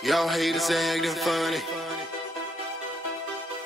Y'all haters acting funny.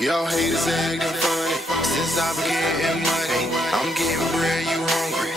Y'all haters acting funny. Since I been getting money, I'm getting bread, you hungry.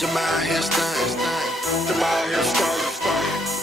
Jamal here stunting. Jamal here stunting.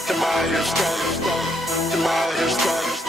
Jamal here stunting. Jamal here stunting.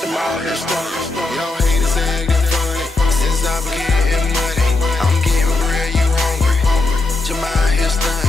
Jamal here stunting. Y'all haters acting funny. Since I been getting money, I'm getting bread, you hungry. Jamal here stunting.